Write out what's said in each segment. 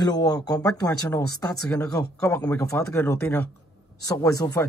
Hello, có back to my channel Start Again nữa không? Các bạn cùng mình khám phá từ kênh đầu tiên nào Sau quay số Ok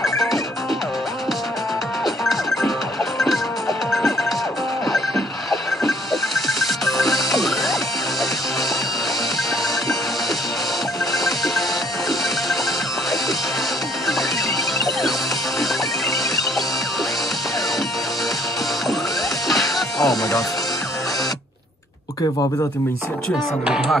và bây giờ thì mình sẽ chuyển sang cái thứ hai.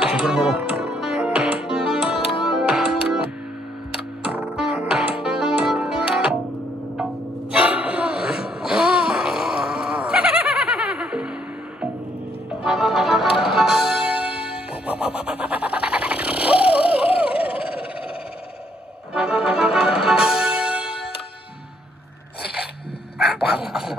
Chào các bạn.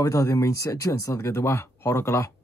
Và bây giờ thì mình sẽ chuyển sang cái thứ ba, Horror Cloud.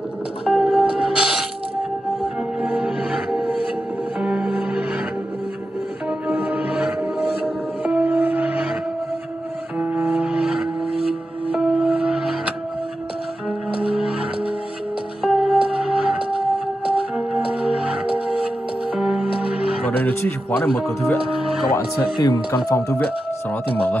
Khóa để mở cửa thư viện. Các bạn sẽ tìm căn phòng thư viện, sau đó thì mở ra.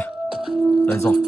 Đây rồi.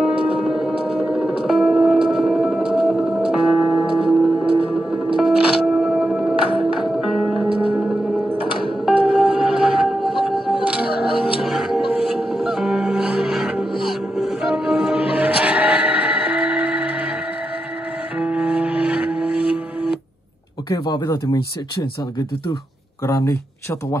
Và bây giờ thì mình sẽ chuyển sang cái thứ tư Granny Chapter 1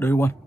Day 1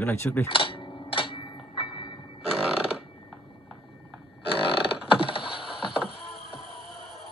cái này trước đi.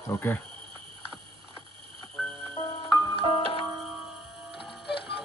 Ok.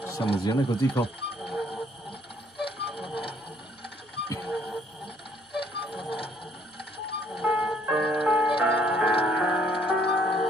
Xem một giếng này có gì không?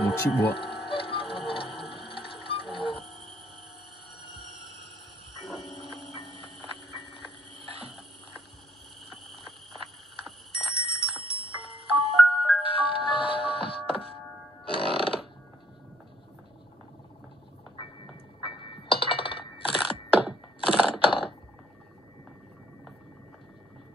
Một chiếc buộng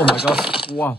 Oh my god, wow.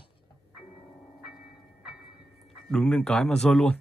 Đứng lên cái mà rơi luôn.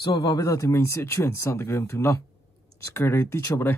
Rồi và bây giờ thì mình sẽ chuyển sang tựa game thứ năm. Scary Teacher vào đây.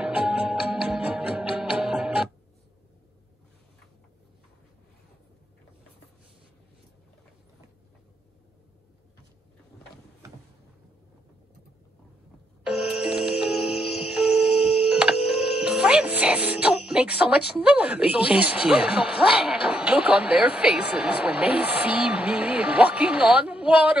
Look on their faces when they see me walking on water.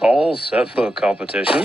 All set for competition.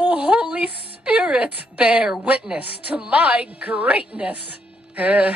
Oh, Holy Spirit, bear witness to my greatness. Uh,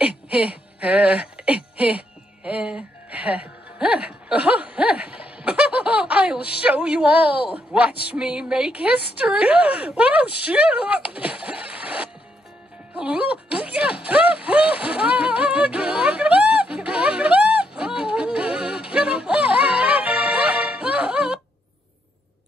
eh, eh, eh, Eh. I'll show you all. Watch me make history. Oh, shit.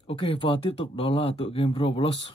ok và tiếp tục đó là tựa game Roblox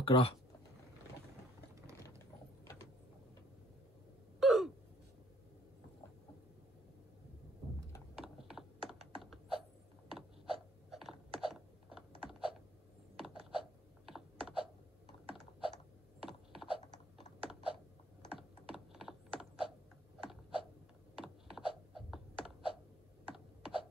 っぱから。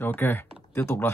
Ok, tiếp tục rồi.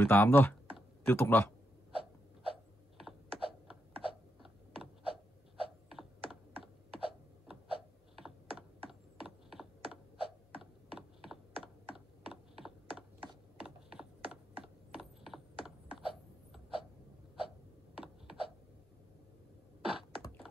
18 rồi. Tiếp tục nào.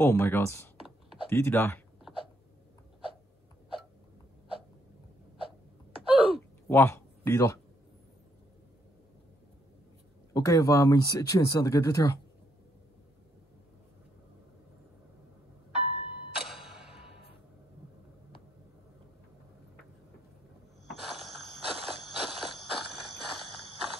Oh my god. Tí thì đài. Wow, đi rồi. Ok và mình sẽ chuyển sang cái tiếp theo.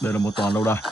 Đây là một toàn lâu đài.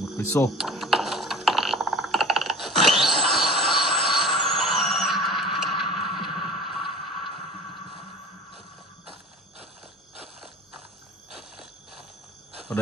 Một cái xô.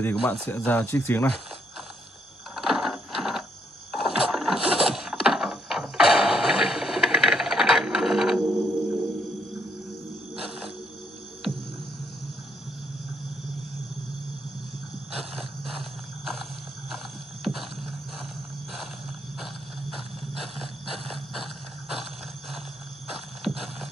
Đây thì các bạn sẽ ra chiếc giếng này.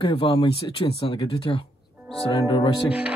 Ok và mình sẽ chuyển sang cái tiếp theo. Surrender Rising.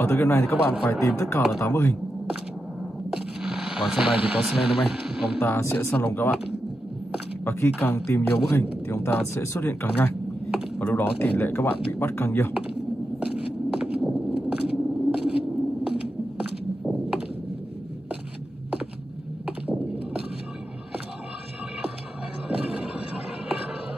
Ở tựa game này thì các bạn phải tìm tất cả là 8 bức hình. Và trong này thì có Slenderman Ông ta sẽ săn lùng các bạn. Và khi càng tìm nhiều bức hình Thì ông ta sẽ xuất hiện càng nhanh. Và lúc đó tỷ lệ các bạn bị bắt càng nhiều.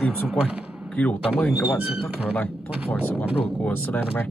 Tìm xung quanh. Khi đủ 80 hình các bạn sẽ thoát khỏi này Thoát khỏi sự bám đuổi của Slenderman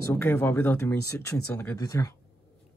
so, Ok và bây giờ thì mình sẽ chuyển sang cái tiếp theo.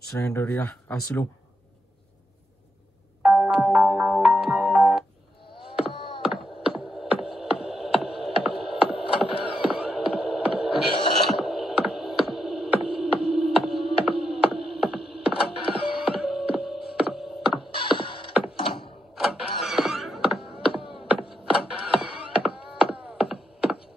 Slenderia Asylum.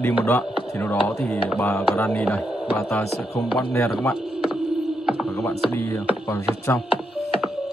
Bạn đi một đoạn, thì lúc đó thì bà Granny này, bà ta sẽ không bắt ne được các bạn. Và các bạn sẽ đi ờ, vào trong.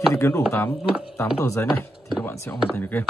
Khi tìm kiếm đủ 8 nút 8 tờ giấy này, thì các bạn sẽ hoàn thành được game.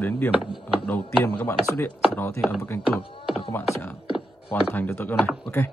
Đến điểm ờ, đầu tiên mà các bạn đã xuất hiện, sau đó thì ấn vào cánh cửa và các bạn sẽ hoàn thành được tựa game này. Ok.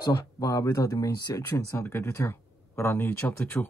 Rồi, và bây giờ thì mình sẽ chuyển sang tựa game tiếp theo. Granny Chapter 2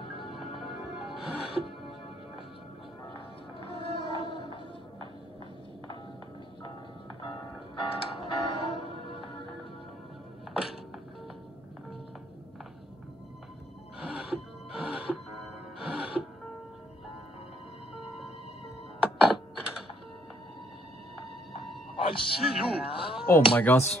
see you. Oh my gosh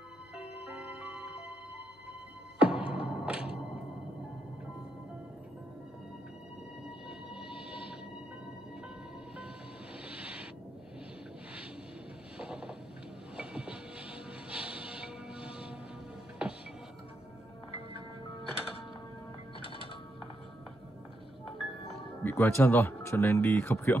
bị quá chân rồi cho nên đi khập khiễng.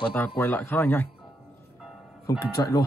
và ta quay lại khá là nhanh. Không kịp chạy luôn.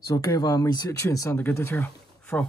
Rồi ok và mình sẽ chuyển sang cái tiếp theo. Fro.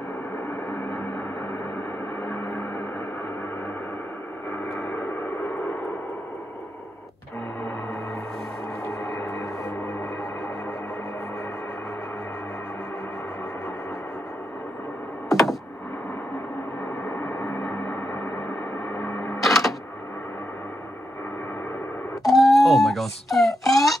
Oh my god.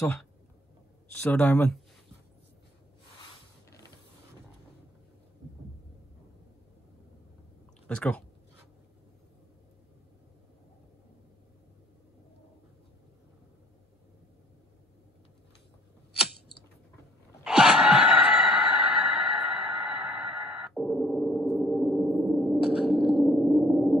Rồi. Sir Diamond. Let's go.